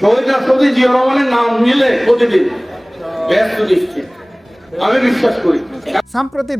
শহীদ রাষ্ট্রপতি জিয়া রহমানের নাম প্রতিদিন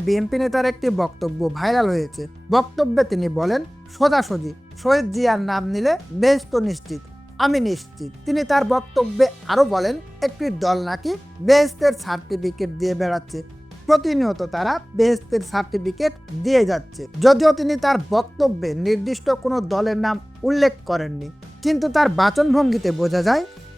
বিএনপি নেতার একটি বক্তব্য ভাইরাল হয়েছে। বক্তব্যে তিনি বলেন সোজাসুজি শহীদ জিয়ার নাম নিলে বেশ তো নিশ্চিত, আমি নিশ্চিত। তিনি তার বক্তব্যে আরও বলেন, একটি দল নাকি বেহেস্তের সার্টিফিকেট দিয়ে বেড়াচ্ছে। প্রতিনিয়ত তারা বেহেস্তের সার্টিফিকেট দিয়ে যাচ্ছে। যদিও তিনি তার বক্তব্যে নির্দিষ্ট কোনো দলের নাম উল্লেখ করেননি। কিন্তু তার বাচনভঙ্গিতে বোঝা যায়,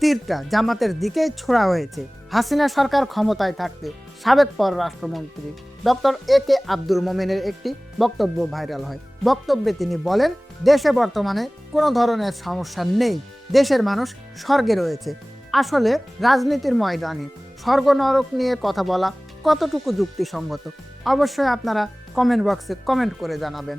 তীরটা জামাতের দিকেই ছোড়া হয়েছে। হাসিনা সরকার ক্ষমতায় থাকতে সাবেক পররাষ্ট্রমন্ত্রী ডক্টর এ কে আব্দুল মোমেনের একটি বক্তব্য ভাইরাল হয়। বক্তব্যে তিনি বলেন, দেশে বর্তমানে কোনো ধরনের সমস্যা নেই, দেশের মানুষ স্বর্গে রয়েছে। আসলে রাজনীতির ময়দানে স্বর্গ নরক নিয়ে কথা বলা কতটুকু যুক্তিসঙ্গত? অবশ্যই আপনারা কমেন্ট বক্সে কমেন্ট করে জানাবেন।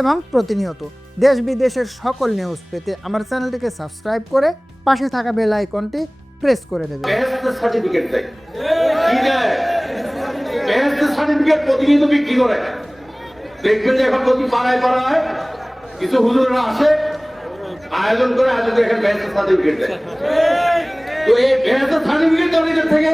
এবং প্রতিনিয়ত দেশ বিদেশের সকল নিউজ পেতে আমার চ্যানেলটিকে সাবস্ক্রাইব করে পাশে থাকা বেল আইকনটি প্রেস করে বেহেস্তের সার্টিফিকেট দেখবেন যে এখন প্রতি পাড়ায় পাড়ায় কিছু হুজুররা আসে, আয়োজন করে এখানে সার্টিফিকেট দেয়। তো এই সার্টিফিকেট দেওয়ার থেকে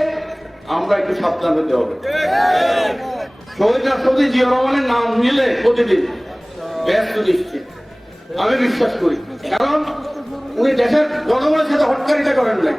আমরা একটু সাবধান হতে হবে। শহীদ রাষ্ট্রপতি জিয়া রহমানের নাম নিলে প্রতিদিন ব্যস্ত নিশ্চিত। আমি বিশ্বাস করি। কারণ উনি দেশের জনগণের সাথে হটকারিতা করেন নাই।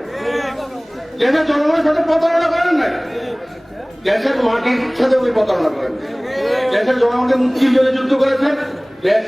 দেশের জনগণের সাথে প্রতারণা করেন নাই। দেশের মাটির সাথে উনি প্রতারণা করেন দেশের জনগণকে মুক্তির জন্য যুদ্ধ করেছেন, দেশ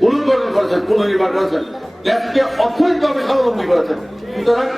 পুনর্গঠন করেছেন, পুনর্নির্মাণ করেছেন, দেশকে অর্থনৈতিকভাবে স্বাবলম্বী করেছেন। সুতরাং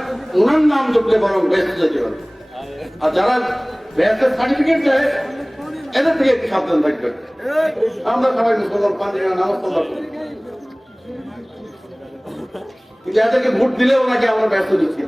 ওনার নাম যোগলে বরং ব্যস্ত পারে আর যারা ব্যস্তের সার্টিফিকেট দেয়, এদের থেকে একটু সাবধান থাকবেন। আমরা সবাই মুসলমান পাঁচ নামাজ করি। কিন্তু ভোট আমরা ব্যস্ত দিচ্ছি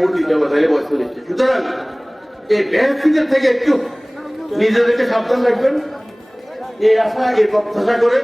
ভোট দিতে তাহলে ব্যস্ত সুতরাং এই থেকে একটু নিজেদেরকে সাবধান রাখবেন। এই আশা, এই প্রত্যাশা করে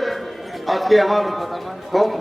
আজকে আমার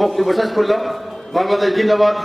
বক্তব্য শেষ করলাম। বাংলাদেশ জিন্দাবাদ,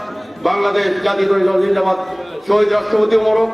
বাংলাদেশ জাতীয় দল জিন্দাবাদ, শহীদ রাষ্ট্রপতি মোরক,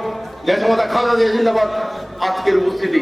দেশমাতা খালেদা জিন্দাবাদ। আজকের উপস্থিতি।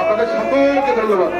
আপনাদের সকলকে ধন্যবাদ।